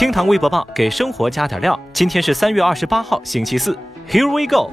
厅堂微博报给生活加点料。今天是三月二十八号，星期四。Here we go。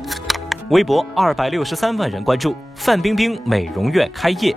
微博二百六十三万人关注，范冰冰美容院开业。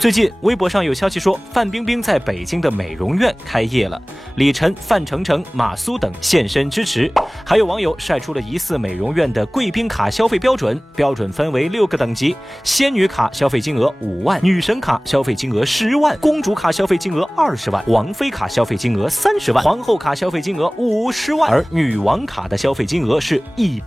最近微博上有消息说，范冰冰在北京的美容院开业了，李晨、范丞丞、马苏等现身支持。还有网友晒出了疑似美容院的贵宾卡消费标准，标准分为六个等级：仙女卡消费金额五万，女神卡消费金额十万，公主卡消费金额二十万，王妃卡消费金额三十万，皇后卡消费金额五十万，而女王卡的消费金额是一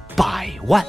百万。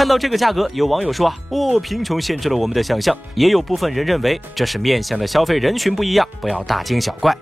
看到这个价格，有网友说啊，哦，贫穷限制了我们的想象。也有部分人认为这是面向的消费人群不一样，不要大惊小怪。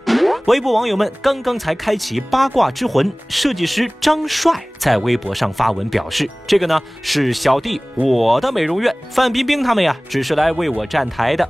微博网友们刚刚才开启八卦之魂，设计师张帅在微博上发文表示，这个呢是小弟我的美容院，范冰冰他们呀只是来为我站台的。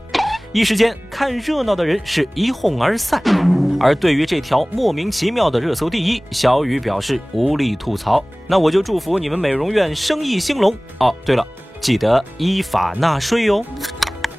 一时间看热闹的人是一哄而散，而对于这条莫名其妙的热搜第一，小雨表示无力吐槽。那我就祝福你们美容院生意兴隆哦。对了，记得依法纳税哦。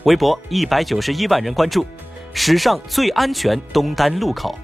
微博一百九十一万人关注，史上最安全东单路口。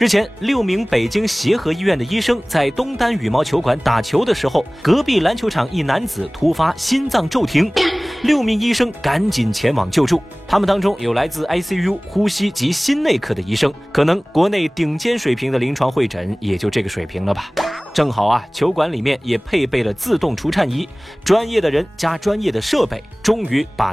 日前，六名北京协和医院的医生在东单羽毛球馆打球的时候，隔壁篮球场一男子突发心脏骤停，六名医生赶紧前往救助。他们当中有来自 ICU 呼吸及心内科的医生，可能国内顶尖水平的临床会诊也就这个水平了吧。正好啊，球馆里面也配备了自动除颤仪，专业的人加专业的设备，终于把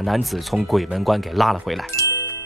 男子从鬼门关给拉了回来。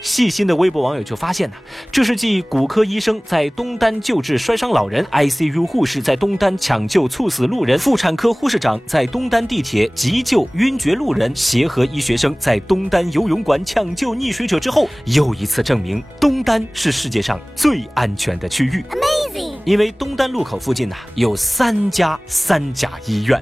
细心的微博网友就发现呢，这是继骨科医生在东单救治摔伤老人，ICU 护士在东单抢救猝死路人，妇产科护士长在东单地铁急救晕厥路人，协和医学生在东单游泳馆抢救溺水者之后，又一次证明东单是世界上最安全的区域。Amazing！因为东单路口附近呐有三家三甲医院，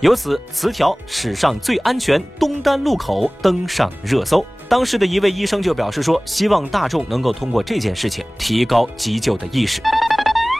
由此词条“史上最安全东单路口”登上热搜。当时的一位医生就表示说，希望大众能够通过这件事情提高急救的意识。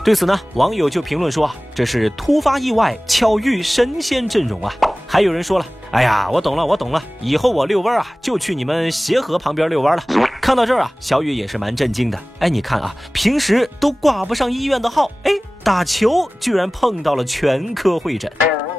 对此呢，网友就评论说啊，这是突发意外巧遇神仙阵容啊。还有人说了，哎呀，我懂了，我懂了，以后我遛弯啊就去你们协和旁边遛弯了。看到这儿啊，小雨也是蛮震惊的。哎，你看啊，平时都挂不上医院的号，哎，打球居然碰到了全科会诊。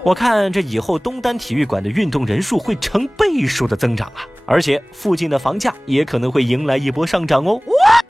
我看这以后东单体育馆的运动人数会成倍数的增长啊，而且附近的房价也可能会迎来一波上涨哦。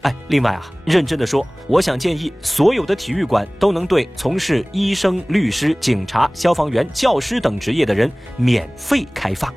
哎，另外啊，认真的说，我想建议所有的体育馆都能对从事医生、律师、警察、消防员、教师等职业的人免费开放。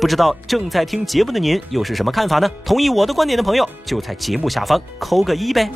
不知道正在听节目的您又是什么看法呢？同意我的观点的朋友就在节目下方扣个一呗。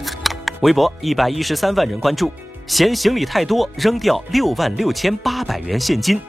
微博一百一十三万人关注。嫌行李太多，扔掉六万六千八百元现金。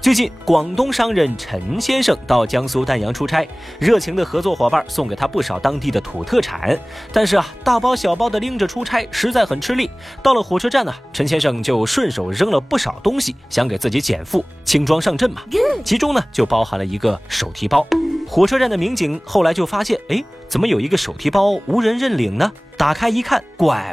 最近，广东商人陈先生到江苏丹阳出差，热情的合作伙伴送给他不少当地的土特产。但是啊，大包小包的拎着出差实在很吃力。到了火车站呢，陈先生就顺手扔了不少东西，想给自己减负，轻装上阵嘛。其中呢，就包含了一个手提包。火车站的民警后来就发现，哎，怎么有一个手提包。无人认领呢？打开一看，乖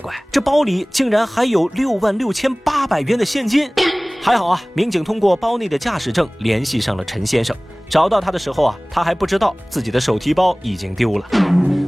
乖，这包里竟然还有六万六千八百元的现金。还好啊，民警通过包内的驾驶证联系上了陈先生。找到他的时候啊，他还不知道自己的手提包已经丢了。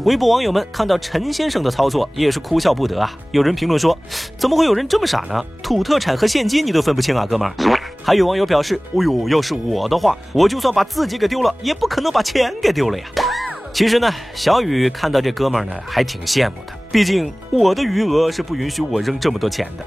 微博网友们看到陈先生的操作，也是哭笑不得啊。有人评论说：“怎么会有人这么傻呢？土特产和现金你都分不清啊，哥们儿。”还有网友表示：“哦呦，要是我的话，我就算把自己给丢了，也不可能把钱给丢了呀。”其实呢，小雨看到这哥们儿呢，还挺羡慕的。毕竟我的余额是不允许我扔这么多钱的。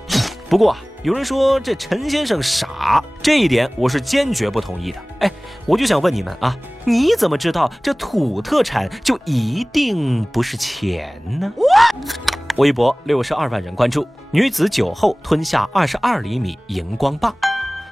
不过有人说这陈先生傻，这一点我是坚决不同意的。哎，我就想问你们啊，你怎么知道这土特产就一定不是钱呢？微博六十二万人关注，女子酒后吞下二十二厘米荧光棒。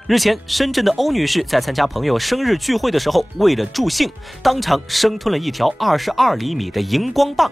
日前，深圳的欧女士在参加朋友生日聚会的时候，为了助兴，当场生吞了一条二十二厘米的荧光棒，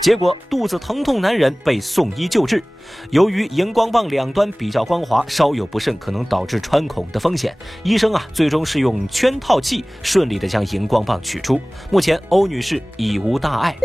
结果肚子疼痛难忍，被送医救治。由于荧光棒两端比较光滑，稍有不慎可能导致穿孔的风险。医生啊，最终是用圈套器顺利的将荧光棒取出。目前，欧女士已无大碍。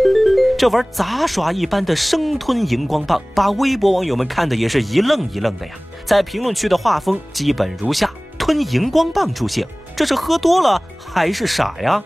这玩杂耍一般的生吞荧光棒，把微博网友们看的也是一愣一愣的呀。在评论区的画风基本如下：吞荧光棒助兴，这是喝多了还是傻呀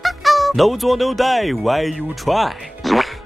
？No 做 No die，Why you try？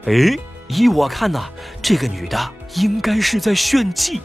哎，依我看呐，这个女的应该是在炫技。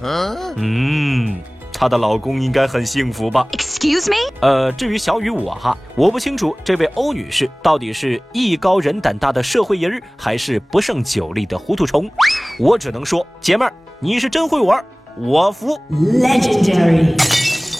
嗯，她的老公应该很幸福吧？Excuse me？呃，至于小雨我哈，我不清楚这位欧女士到底是艺高人胆大的社会人，还是不胜酒力的糊涂虫。我只能说，姐妹儿，你是真会玩，我服。Legendary。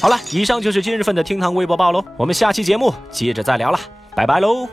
好了，以上就是今日份的厅堂微博报喽，我们下期节目接着再聊了，拜拜喽。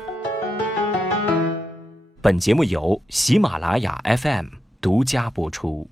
本节目由喜马拉雅 FM 独家播出。